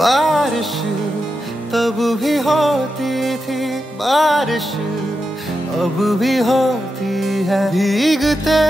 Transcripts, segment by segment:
बारिश तब भी होती थी बारिश, अब भी होती है। भीगते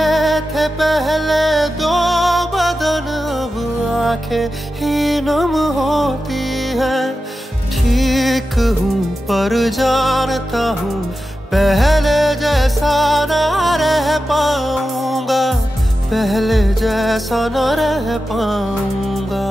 थे पहले दो बदन, अब आँखें ही नम होती है। ठीक हूँ, पर जानता हूँ, पहले जैसा ना रह पाऊँगा, पहले जैसा न रह पाऊँगा।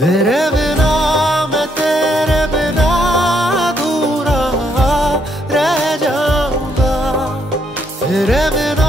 तेरे बिना, मैं तेरे बिना अधूरा रह जाऊँगा। तेरे बिना,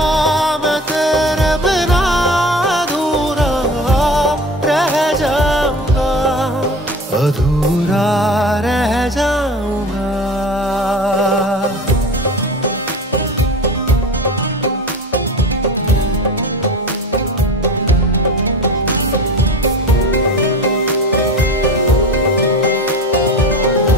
मैं तेरे बिना अधूरा रह जाऊँगा। अधूरा रह जाऊँगा।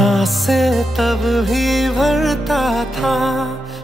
साँसें तब भी भरता था,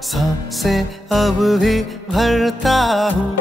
साँसें अब भी भरता हूँ।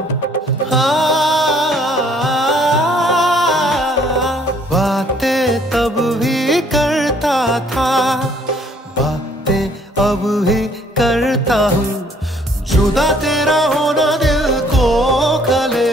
बातें तब भी करता था, बातें अब भी करता हूँ। जुदा तेरा होना दिल को खले,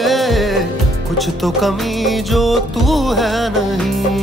कुछ तो कमी जो तू है नहीं।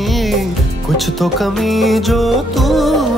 कुछ तो कमी जो तू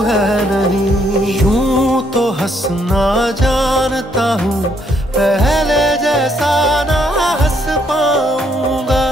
है नहीं। यूँ तो हंसना जानता हूँ, पहले जैसा ना हंस पाऊँगा,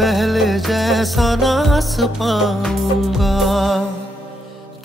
पहले जैसा ना हंस पाऊँगा।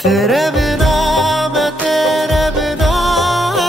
तेरे बिना, मैं तेरे बिना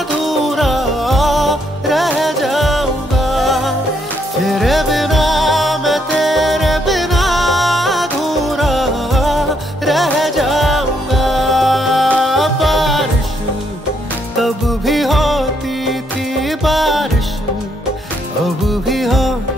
अधूरा रह जाऊँगा। तेरे बिना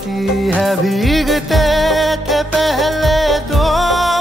सोची है भीगते थे पहले दो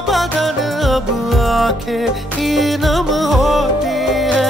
बदन, अब आँखें ही नम होती है।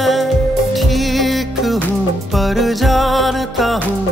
ठीक हूँ, पर जानता हूँ,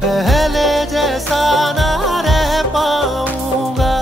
पहले जैसा ना रह पाऊँगा,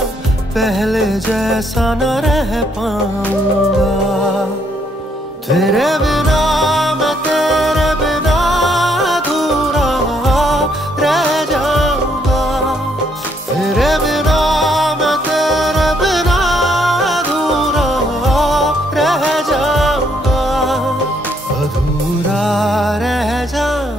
पहले जैसा ना रह पाऊँगा। तेरे भी